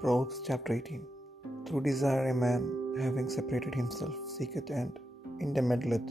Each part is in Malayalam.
Proverbs chapter 18 Through desire a man, having separated himself, seeketh and intermeddleth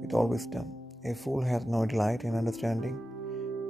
with all wisdom. A fool hath no delight in understanding,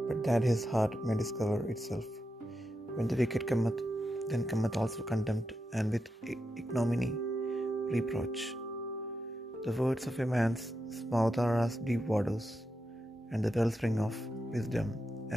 but that his heart may discover itself. When the wicked cometh, then cometh also contempt, and with ignominy reproach. The words of a man's mouth are as deep waters, and the wellspring of wisdom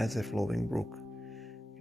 as a flowing brook.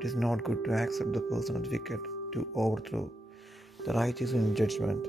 It is not good to accept the person of the wicked, to overthrow the righteous in judgment.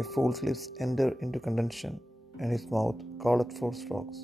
A fool's lips enter into contention, and his mouth calleth for strokes.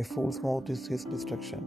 A fool's mouth is his destruction,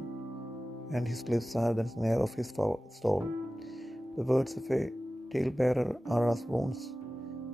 and his lips are the snare of his soul. The words of a talebearer are as wounds,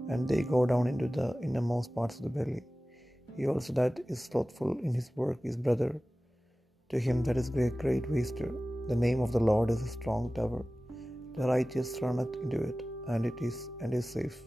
and they go down into the innermost parts of the belly. He also that is slothful in his work is brother to him that is a great waster. The name of the Lord is a strong tower. The righteous runneth into it, and it is and is safe.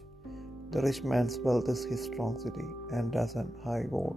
The rich man's wealth is his strong city, and as an high wall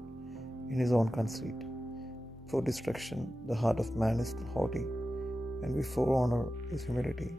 in his own conceit. For destruction the heart of man is haughty, and before honor is humility.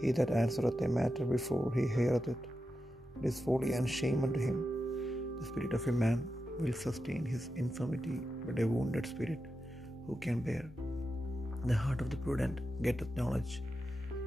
He that answereth a matter before he heareth it, it is folly and shame unto him. The spirit of a man will sustain his infirmity, but a wounded spirit who can bear? The heart of the prudent getteth knowledge,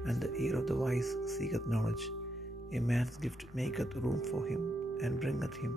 and the ear of the wise seeketh knowledge. A man's gift maketh room for him, and bringeth him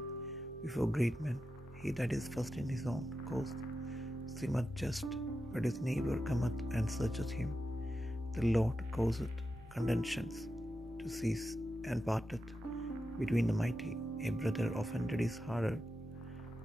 before great men. He that is first in his own cause seemeth just, but his neighbour cometh and searcheth him. The Lord causeth contentions to cease, and parteth between the mighty. A brother offended is harder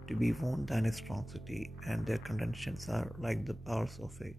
to be won than a strong city, and their contentions are like the bars of a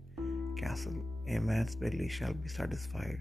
castle. A man's belly shall be satisfied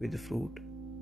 with the fruit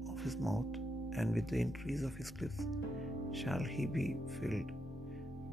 of his mouth, and with the increase of his lips shall he be filled.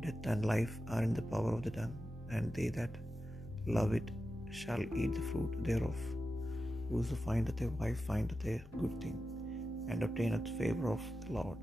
Death and life are in the power of the tongue, and they that love it shall eat the fruit thereof. Whoso findeth a wife findeth a good thing, and obtaineth favour of the Lord.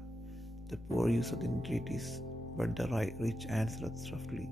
The poor useth entreaties, but the rich answereth roughly.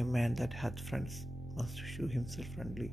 A man that hath friends must shew himself friendly,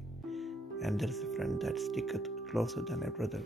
and there is a friend that sticketh closer than a brother.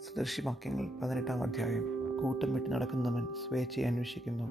സദൃശ്യവാക്യങ്ങൾ പതിനെട്ടാം അധ്യായം. കൂട്ടം വിട്ട് നടക്കുന്നവൻ സ്വേച്ഛയെ അന്വേഷിക്കുന്നു.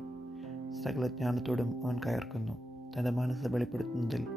സകല ജ്ഞാനത്തോടും അവൻ കയർക്കുന്നു. തന്റെ മനസ്സ് വെളിപ്പെടുത്തുന്നതിൽ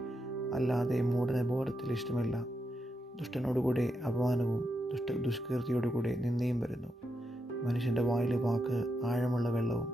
അല്ലാതെ മൂടനെ ബോധത്തിൽ ഇഷ്ടമില്ല. ദുഷ്ടനോടുകൂടെ അപമാനവും ദുഷ്ട ദുഷ്കീർത്തിയോടുകൂടെ നിന്ദയും വരുന്നു. മനുഷ്യന്റെ വായിലെ വാക്ക് ആഴമുള്ള വെള്ളവും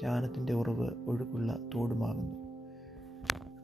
ജ്ഞാനത്തിന്റെ ഉറവ് ഒഴുക്കുള്ള തോടുമാകുന്നു.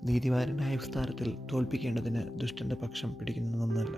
നീതിമാരനായ വിസ്താരത്തിൽ തോൽപ്പിക്കേണ്ടതിന് ദുഷ്ടന്റെ പക്ഷം പിടിക്കുന്നത് നന്നല്ല.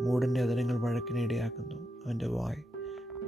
മൂടന്റെ അതിരങ്ങൾ വഴക്കിനെ ഇടയാക്കുന്നു. അവന്റെ വായ്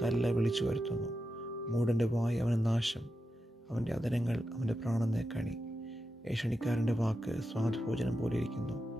തല്ല വിളിച്ചു വരുത്തുന്നു. മൂടന്റെ വായ് അവന് നാശം. അവന്റെ അതിരങ്ങൾ അവന്റെ പ്രാണനെ കണി. ഏഷണിക്കാരന്റെ വാക്ക് സ്വാദ്ഭോജനം പോലെ ഇരിക്കുന്നു.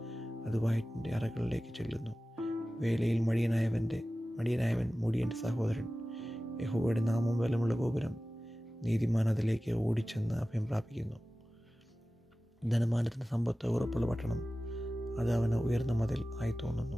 അത് വയറ്റിന്റെ അറകളിലേക്ക് ചെല്ലുന്നു. വേലയിൽ മടിയനായവന്റെ മടിയനായവൻ മുടിയന്റെ സഹോദരൻ. യഹോവയുടെ നാമം ബലമുള്ള ഗോപുരം. നീതിമാൻ അതിലേക്ക് ഓടിച്ചെന്ന് അഭയം പ്രാപിക്കുന്നു. ധനമാനത്തിന്റെ സമ്പത്ത് ഉറപ്പുള്ള പട്ടണം. അത് അവന് ഉയർന്ന മതിൽ ആയി തോന്നുന്നു.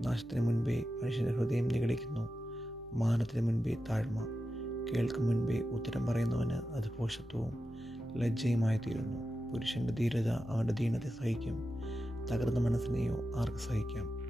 നാശത്തിന് മുൻപേ മനുഷ്യന്റെ ഹൃദയം നിഗളിക്കുന്നു മാനത്തിന് മുൻപേ താഴ്മ. കേൾക്കും മുൻപേ ഉത്തരം പറയുന്നവന് അത് പോഷത്വവും ലജ്ജയുമായി തീരുന്നു. പുരുഷന്റെ ധീരത അവന്റെ ദീനത്തെ സഹിക്കും. തകർന്ന മനസ്സിനെയോ ആർക്ക് സഹിക്കാം?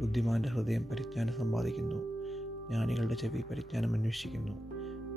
ബുദ്ധിമാന്റെ ഹൃദയം പരിജ്ഞാനം സമ്പാദിക്കുന്നു. ജ്ഞാനികളുടെ ചെവി പരിജ്ഞാനം അന്വേഷിക്കുന്നു.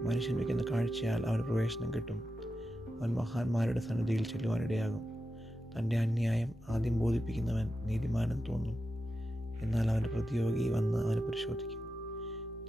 മനുഷ്യൻ വയ്ക്കുന്ന കാഴ്ചയാൽ അവന് പ്രവേശനം കിട്ടും. അവൻ മഹാന്മാരുടെ സന്നിധിയിൽ ചെല്ലുവാനിടയാകും. തന്റെ അന്യായം ആദ്യം ബോധിപ്പിക്കുന്നവൻ നീതിമാനം തോന്നും. എന്നാൽ അവന്റെ പ്രതിയോഗി വന്ന് അവനെ പരിശോധിക്കും.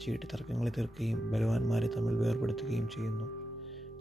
ചീട്ട് തർക്കങ്ങളെ തീർക്കുകയും ബലവാന്മാരെ തമ്മിൽ വേർപെടുത്തുകയും ചെയ്യുന്നു.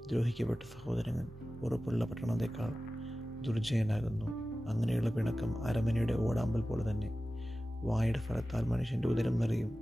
ദ്രോഹിക്കപ്പെട്ട സഹോദരങ്ങൾ ഉറപ്പുള്ള പട്ടണത്തേക്കാൾ ദുർജയനാകുന്നു അങ്ങനെയുള്ള പിണക്കം അരമനയുടെ ഓടാമ്പൽ പോലെ തന്നെ. വായുടെ ഫലത്താൽ മനുഷ്യന്റെ ഉദരം നിറയും.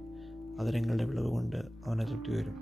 അതരങ്ങളുടെ വിളവ് കൊണ്ട് അവനെ തൃപ്തി വരും.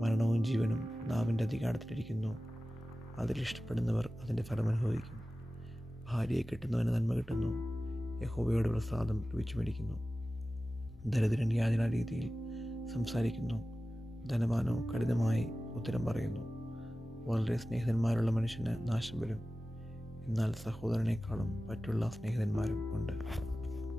മരണവും ജീവനും നാവിന്റെ അധികാരത്തിലിരിക്കുന്നു അതിലിഷ്ടപ്പെടുന്നവർ അതിന്റെ ഫലമനുഭവിക്കും ഭാര്യയെ കിട്ടുന്നവന് നന്മ കിട്ടുന്നു. യഹോബയുടെ പ്രസാദം ലഭിച്ചു മേടിക്കുന്നു ദരിദ്രൻ യാചന രീതിയിൽ സംസാരിക്കുന്നു. ധനവാനോ കഠിനമായി ഉത്തരം പറയുന്നു. വളരെ സ്നേഹിതന്മാരുള്ള മനുഷ്യന് നാശം വരും. എന്നാൽ സഹോദരനേക്കാളും മറ്റുള്ള സ്നേഹിതന്മാരും ഉണ്ട്.